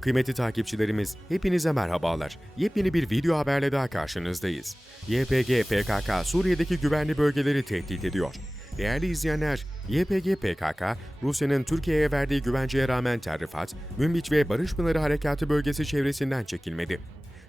Kıymetli takipçilerimiz, hepinize merhabalar. Yepyeni bir video haberle daha karşınızdayız. YPG PKK Suriye'deki güvenli bölgeleri tehdit ediyor. Değerli izleyenler, YPG PKK, Rusya'nın Türkiye'ye verdiği güvenceye rağmen Terrifat, Münbiç ve Barış Pınarı Harekatı bölgesi çevresinden çekilmedi.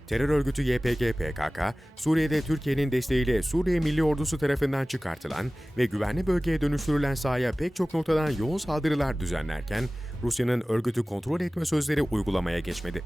Terör örgütü YPG PKK, Suriye'de Türkiye'nin desteğiyle Suriye Milli Ordusu tarafından çıkartılan ve güvenli bölgeye dönüştürülen sahaya pek çok noktadan yoğun saldırılar düzenlerken, Rusya'nın örgütü kontrol etme sözleri uygulamaya geçmedi.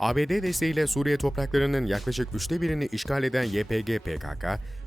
ABD desteğiyle Suriye topraklarının yaklaşık üçte birini işgal eden YPG PKK,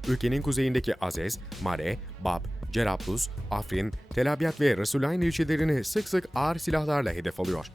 ülkenin kuzeyindeki Azez, Mare, Bab, Cerablus, Afrin, Tel Abyad ve Rasulayn ilçelerini sık sık ağır silahlarla hedef alıyor.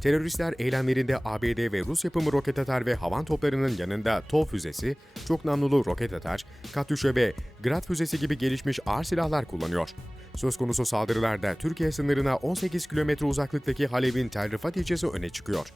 Teröristler eylemlerinde ABD ve Rus yapımı roket atar ve havan toplarının yanında TOW füzesi, çok namlulu roket atar, Katyusha ve Grad füzesi gibi gelişmiş ağır silahlar kullanıyor. Söz konusu saldırılarda Türkiye sınırına 18 kilometre uzaklıktaki Halep'in Tel Rifat ilçesi öne çıkıyor.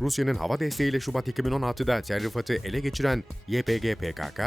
Rusya'nın hava desteğiyle Şubat 2016'da Tel Rifat'ı ele geçiren YPG PKK,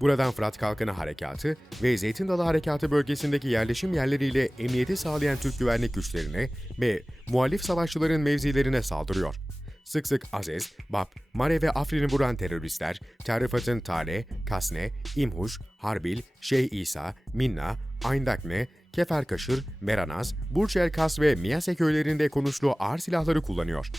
buradan Fırat Kalkanı Harekatı ve Zeytin Dalı Harekatı bölgesindeki yerleşim yerleriyle emniyeti sağlayan Türk güvenlik güçlerine ve muhalif savaşçıların mevzilerine saldırıyor. Sık sık Azez, Bab, Mare ve Afrin'i vuran teröristler, Tel Rifat'ın Tale, Kasne, İmhuş, Harbil, Şeyh İsa, Minna, Ayndakne, Keferkaşır, Meranaz, Burçelkas ve Miyase köylerinde konuşlu ağır silahları kullanıyor.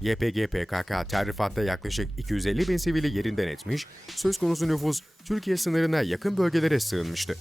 YPG PKK Terrifat'ta yaklaşık 250 bin sivili yerinden etmiş, söz konusu nüfus Türkiye sınırına yakın bölgelere sığınmıştı.